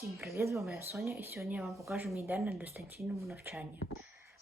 Всім привіт, з вами я Соня, і сьогодні я вам покажу мій день на дистанційному навчанні.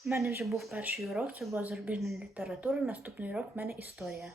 У мене вже був перший урок, це була зарубіжна література, наступний урок в мене історія.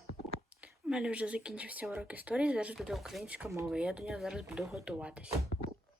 У мене вже закінчився урок історії, зараз буде українська мова, і я до нього зараз буду готуватися.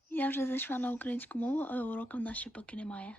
Я вже зайшла на українську мову, але уроку в нас ще поки немає.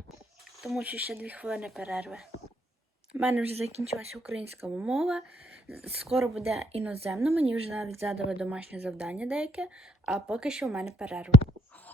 Тому що ще дві хвилини перерви. У мене вже закінчилася українська мова, скоро буде іноземна, мені вже навіть задали домашнє завдання деяке, а поки що в мене перерва.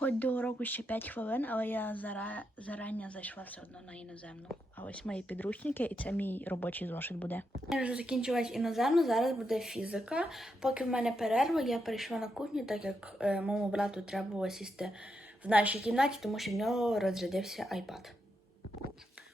Хоч до уроку ще 5 хвилин, але я зара... зарані зайшла все одно на іноземну. А ось мої підручники, і це мій робочий зошит буде. Мене вже закінчилась іноземна, зараз буде фізика. Поки в мене перерва, я перейшла на кухню, так як е, моєму брату треба було сісти в нашій кімнаті, тому що в нього розрядився iPad. У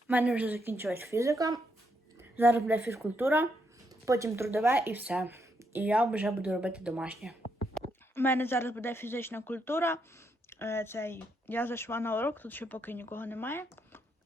мене вже закінчилась фізика. Зараз буде фізкультура, потім трудове і все. І я вже буду робити домашнє. У мене зараз буде фізична культура. Е, Цей... Я зайшла на урок, тут ще поки нікого немає.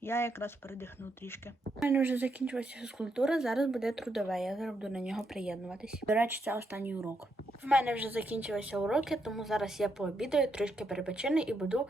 Я якраз передихну трішки. У мене вже закінчилася фізкультура, зараз буде трудове, я зараз буду на нього приєднуватись. До речі, це останній урок. В мене вже закінчилися уроки, тому зараз я пообідаю, трішки перепочину і буду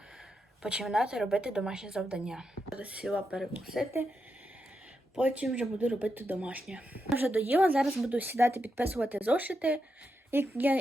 починати робити домашні завдання. Зараз сіла перекусити, потім вже буду робити домашнє. Вже доїла, зараз буду сідати підписувати зошити,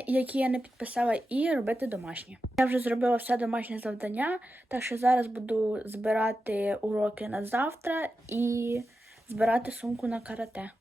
які я не підписала, і робити домашнє. Я вже зробила все домашнє завдання, так що зараз буду збирати уроки на завтра і збирати сумку на карате.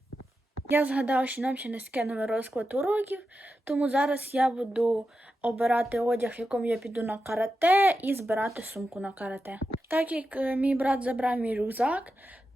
Я згадала, що нам ще не скинули розклад уроків, тому зараз я буду обирати одяг, в якому я піду на карате, і збирати сумку на карате. Так як е, мій брат забрав мій рюкзак,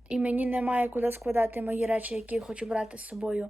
і мені немає куди складати мої речі, які я хочу брати з собою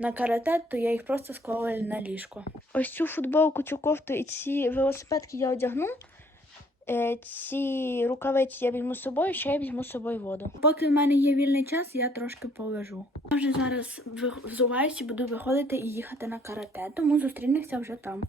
на карате, то я їх просто склала на ліжко. Ось цю футболку, цю кофту і ці велосипедки я одягну. Е, Ці рукавиці я візьму з собою, ще я візьму з собою воду. Поки в мене є вільний час, я трошки полежу. Я вже зараз взуваюся, буду виходити і їхати на карате, тому зустрінемося вже там.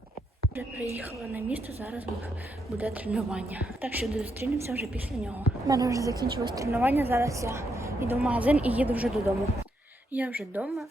Вже приїхала на місто, зараз буде тренування. Так що зустрінемося вже після нього. У мене вже закінчилось тренування, зараз я йду в магазин і їду вже додому. Я вже вдома,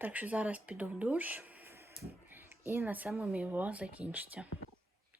так що зараз піду в душ і на цьому влог закінчиться.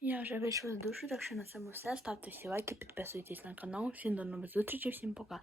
Я вже вийшла з душу, так що на цьому все. Ставте всі лайки, підписуйтесь на канал. Всім до нових зустрічей, всім пока.